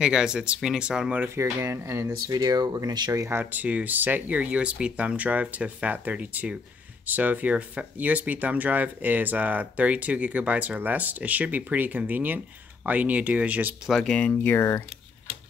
Hey guys, it's Phoenix Automotive here again, and in this video we're going to show you how to set your USB thumb drive to FAT32. So if your USB thumb drive is uh, 32 gigabytes or less, it should be pretty convenient. All you need to do is just plug in your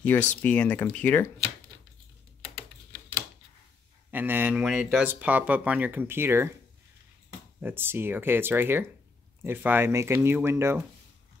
USB in the computer. And then when it does pop up on your computer, let's see, okay, it's right here. If I make a new window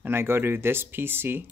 and I go to this PC,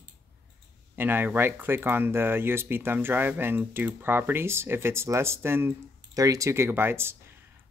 and I right click on the USB thumb drive and do properties if it's less than 32 gigabytes.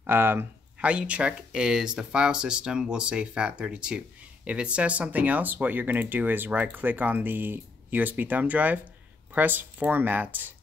Um, how you check is the file system will say FAT32. If it says something else, what you're to do is right click on the USB thumb drive, press format,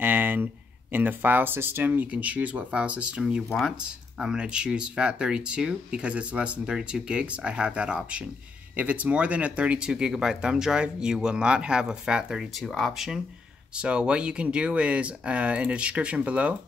and in the file system you can choose what file system you want. I'm to choose FAT32 because it's less than 32 gigs. I have that option. If it's more than a 32 gigabyte thumb drive, you will not have a FAT32 option. So what you can do is uh, in the description below,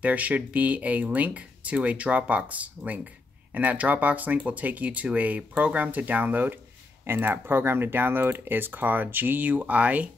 there should be a link to a Dropbox link. And that Dropbox link will take you to a program to download. And that program to download is called GUI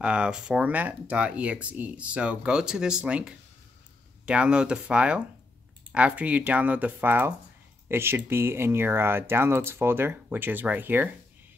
uh, format.exe. So go to this link, download the file. After you download the file, it should be in your uh, downloads folder, which is right here.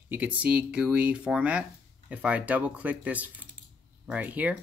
You could see GUI format. If I double click this right here,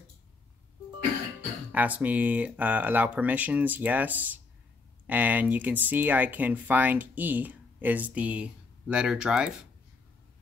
ask me uh, allow permissions, yes. And you can see I can find E is the letter drive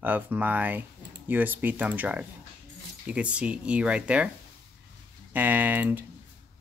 of my USB thumb drive. You could see E right there. And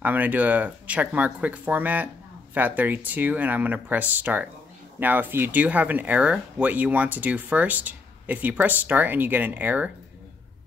I'm to do a checkmark quick format FAT32 and I'm going to press start. Now if you do have an error, what you want to do first, if you press start and you get an error,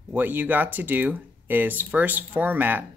what you got to do is first format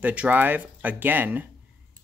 the drive again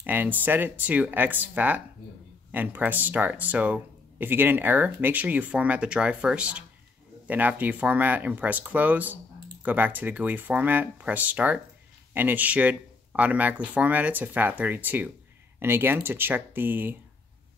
and set it to exFAT and press start. So if you get an error, make sure you format the drive first. Then after you format and press close, go back to the GUI format, press start, and it should automatically format it to FAT32. And again, to check the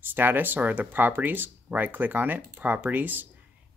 status or the properties, right click on it, properties,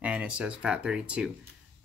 and it says FAT32.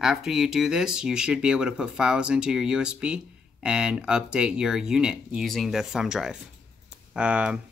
After you do this, you should be able to put files into your USB and update your unit using the thumb drive. Um,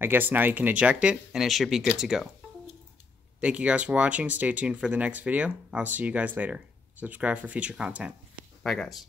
I guess now you can eject it and it should be good to go. Thank you guys for watching. Stay tuned for the next video. I'll see you guys later. Subscribe for future content. Bye guys.